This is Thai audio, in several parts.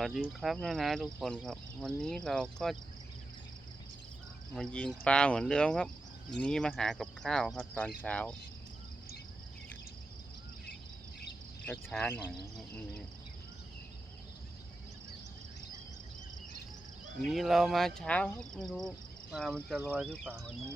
วัสดีครับนะนะทุกคนครับ วันนี้เราก็ มายิงปลาเหมือนเดิมครับ นี้มาหากับข้าวครับตอนเช้าช้าๆหน่อยนะครับวันนี้วันนี้เรามาเช้าครับไม่รู้ปลามันจะลอยหรือเปล่าวันนี้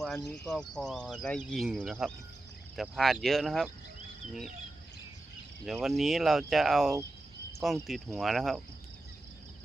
วานนี้ก็พอได้ยิงอยู่นะครับ แต่พลาดเยอะนะครับ นี่เดี๋ยววันนี้เราจะเอา ล้องติดหัวนะครับ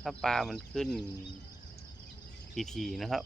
ถ้าปลามันขึ้นทีๆนะครับ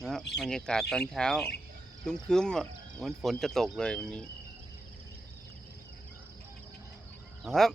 นะครับบรรยากาศตอนเช้าคึ้มๆอะเหมือนฝนจะตกเลยวันนี้นะครับ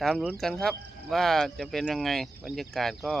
ตามลุ้นกันครับ ว่าจะเป็นยังไงบรรยากาศก็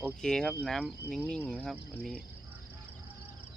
โอเคครับน้ำนิ่งๆนะครับ วันนี้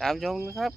ตามชมนะครับ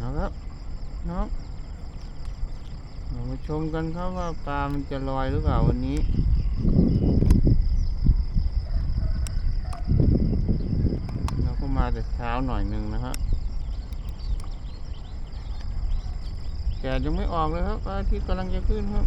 นะครับน้องเรามาชมกันครับว่าปลามันจะลอยหรือเปล่าวันนี้เราก็มาแต่เช้าหน่อยหนึ่งนะครับแดดยังไม่ออกเลยครับอาทิตย์กำลังจะขึ้นครับ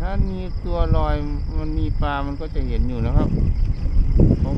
ถ้ามีตัวลอยมันมีปลามันก็จะเห็นอยู่นะครับ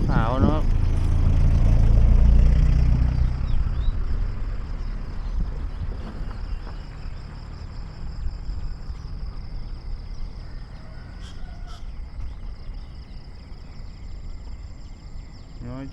ขาวๆนะครับ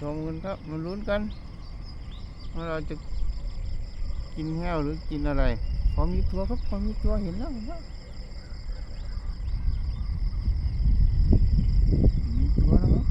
ชมกันครับ มาลุ้นกันว่าเราจะกินแห้วหรือกินอะไรพอมีตัวครับพอมีตัวเห็นแล้วเห็นแล้วมีตัวแล้วครับ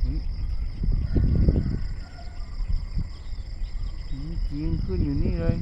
เฮ้ยมีจริงขึ้นอยู่นี่เลย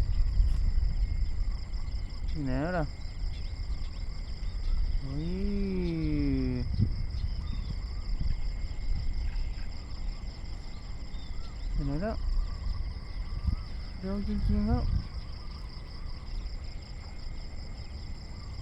ที่ไหนแล้วล่ะเฮ้ย ไปไหนแล้วเร็วจริงๆแล้ว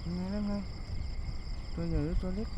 ยังไงแล้วไงตัวใหญ่หรือตัวเล็ก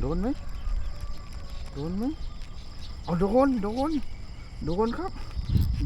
โดนไหมโดนไหมเอาโดนโดนโดนครับ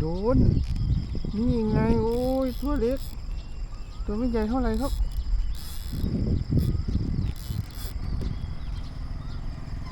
โดน นี่ไงโอ้ยตัวเล็ก ตัวไม่ใหญ่เท่าไหร่ครับ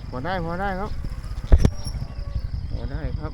พอได้พอได้ครับพอได้ครับ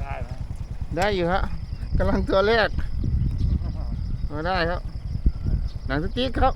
ได้ไหมได้อยู่ฮะกำลังตัวแรกพอได้ครับ หนังสติ๊กครับ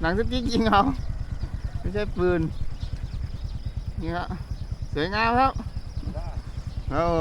หนังสติ๊กยิงเอาไม่ใช่ปืนนี่ฮะสวยงามครับได้โอ้โห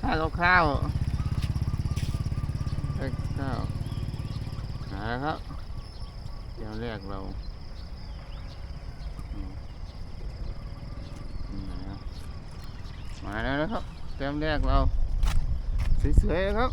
ข้าวข้าวข้าวหาแล้วครับ เดี๋ยวแรกเรามมาแล้วนะครับเต็มแรกเรา สวยๆครับ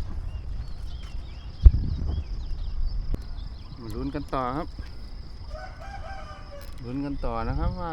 มาลุ้นกันต่อครับลุ้นกันต่อนะครับว่า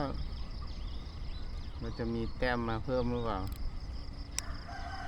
มันจะมีแต้มมาเพิ่มหรือเปล่า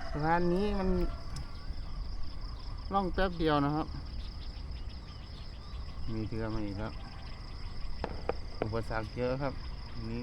สะพานนี้มันล่องแป๊บเดียวนะครับ มีเรือมาอีกครับ อุปสรรคเยอะครับนี้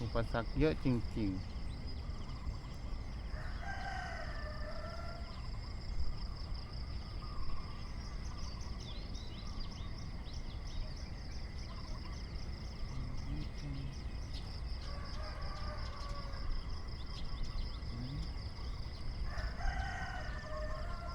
อุปสรรคเยอะจริงๆ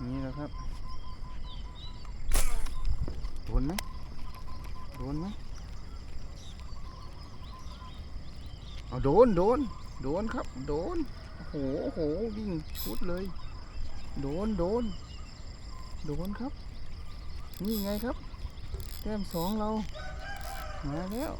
นี่แหละครับ นไหมโดนไหมเอาโดนโดนโดนครับ โดนโอ้โหโอ้โหวิ่งชุดเลย โดนโดนโดนครับ นี่ไงครับแต้มสองเรามาแล้ว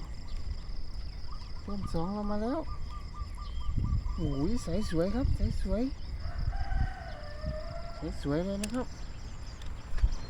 แต้มสองเรามาแล้วโอ้ยใสสวยครับใสสวยใสสวยเลยนะครับ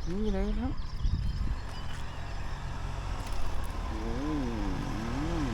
นี่เลยครับ อืม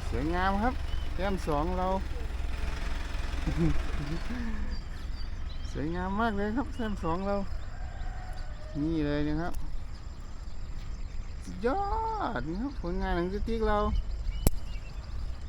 ส วยงามครับแต้มสองเรา สวยงามมากเลยครับแต้มสองเรา นี่เลยนะครับยอดนี่ครับผลงานหนังสติ๊กเรา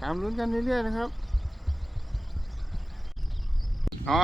ตามลุ้นกันเรื่อยๆนะครับ อ๋อ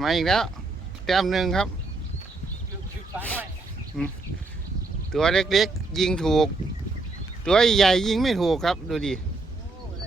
มาอีกแล้ว แต้มหนึ่งครับ ตัวเล็กๆ ยิงถูก ตัวใหญ่ยิงไม่ถูกครับ ดูดิ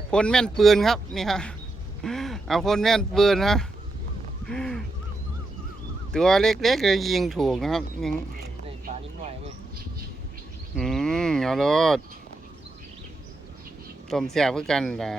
พลแม่นปืนครับนี่ครับเอาพลแม่นปืนฮะตัวเล็กๆเลยยิงถูกนะครับนี่ได้ปลานิดหน่อยเว้ยอืมเอารถต้มแซ่บเพื่อกันละ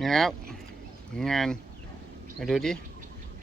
นะครับ งานมาดูดิ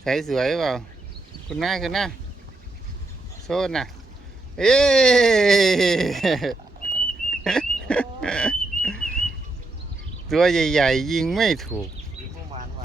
ใสสวยเปล่าคุณหน้าคุณหน้าโซนน่ะเอ๊ ตัวใหญ่ๆ ยิงไม่ถูกยิงประมาณว่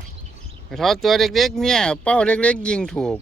ะทอตัวเล็กๆ เนี่ย เป้าเล็กๆ ยิงถูก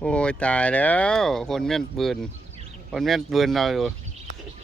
โอ้ยตายแล้ว คนแม่นปืน คนแม่นปืนเราดู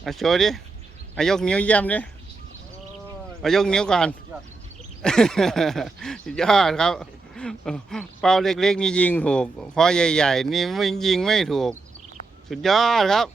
เอาโชว์ดิเอายกนิ้วเยี่ยมดิเอายกนิ้วก่อนยอดยอดครับ เป้าเล็กๆ นี่ยิงถูก พอใหญ่ ๆ นี่ไม่ยิงไม่ถูก สุดยอดครับ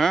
ฮะ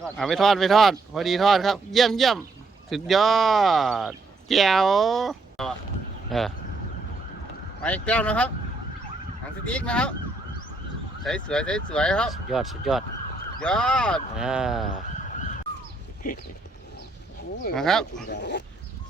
ยอดเอาไปทอดไปทอด พอดีทอดครับ เยี่ยมเยี่ยม สุดยอดแจ๋วเออมาอีกแก้วนะครับหางสติ๊กนะครับใสสวยใสสวยครับ สุดยอดสุดยอดยอดอ่านะครับ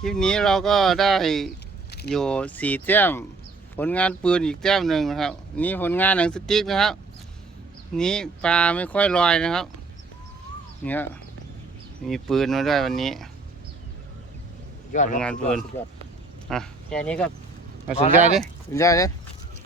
คลิปนี้เราก็ได้อยู่สี่แต้มผลงานปืนอีกแต้มหนึ่งนะครับ นี่ผลงานหนังสติ๊กนะครับ นี้ปลาไม่ค่อยลอยนะครับ เนี่ยมีปืนมาด้วยวันนี้ ยอดผลงานปืนสุดยอดอะ แค่นี้ก็ มาพสุอดแล้ยอดวดิสุดยอดดิ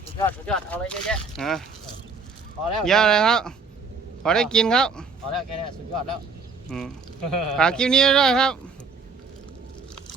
สุดยอดสุดยอดเอาอะไรเยอะแยะอะพอแล้วยอดเลยครับ พอได้กินครับพอแล้วแค่นี้สุดยอดแล้วอืมฝากคลิปนี้ไว้ด้วยครับ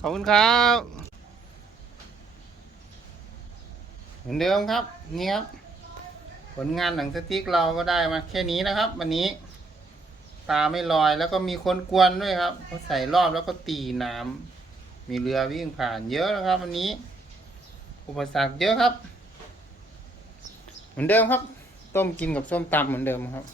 ขอบคุณครับ เหมือนเดิมครับ นี่ครับ ผลงานหนังสติ๊กเราก็ได้มาแค่นี้นะครับ วันนี้ ตาไม่ลอยแล้วก็มีคนกวนด้วยครับเขาใส่รอบแล้วก็ตีน้ำ มีเรือวิ่งผ่านเยอะนะครับวันนี้ อุปสรรคเยอะครับ เหมือนเดิมครับ ต้มกินกับส้มตำเหมือนเดิมครับ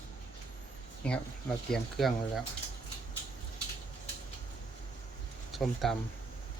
นี่ครับ เราเตรียมเครื่องไว้แล้ว ส้มต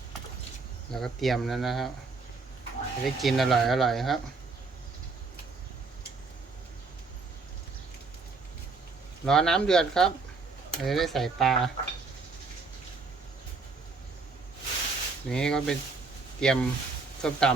ำแล้วก็เตรียมแล้วนะครับจะได้กินอร่อยอร่อยครับรอน้ำเดือดครับเราจะได้ใส่ปลา นี่ก็เป็นเตรียมส้มตำ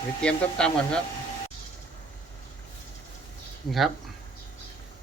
ไปเตรียมส้มตำก่อนครับนี่ครับ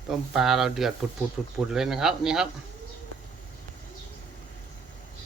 ต้มปลาเราเดือดปุดปุดปุดปุดเลยนะครับ นี่ครับ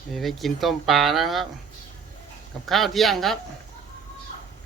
นี่ได้กินต้มปลาแล้วครับ กับข้าวเที่ยงครับ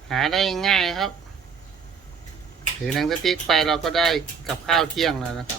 หาได้ง่ายครับ ถือนังสติ๊กไปเราก็ได้กับข้าวเที่ยงแล้วนะครับ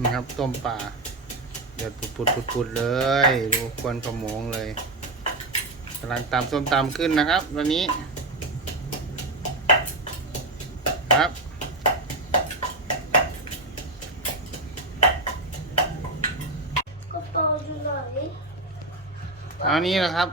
นี่ครับต้มปลาเดือดปุดปุดปุดปุดเลยดูควนขโมงเลยกำลังตำส้มตำขึ้นนะครับวันนี้ ครับกระเป๋าอยู่ไหนเอานี้นะครับ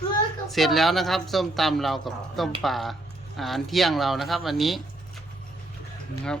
เมื่อกระป๋าเสร็จแล้วนะครับ ส้มตำเรากับต้มปลาอาหารเที่ยงเรานะครับ วันนี้นะครับ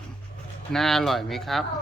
น่าอร่อยไหมครับกระเป๋าหนูอยู่ไหนนี่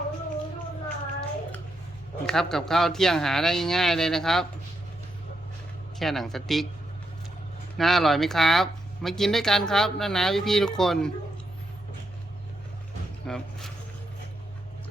ครับกับข้าวเที่ยงหาได้ง่ายเลยนะครับ แค่หนังสติ๊กน่าอร่อยไหมครับ มากินด้วยกันครับน้านาพี่พี่ทุกคนครับ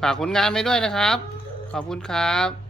ฝากผลงานไปด้วยนะครับ ขอบคุณครับ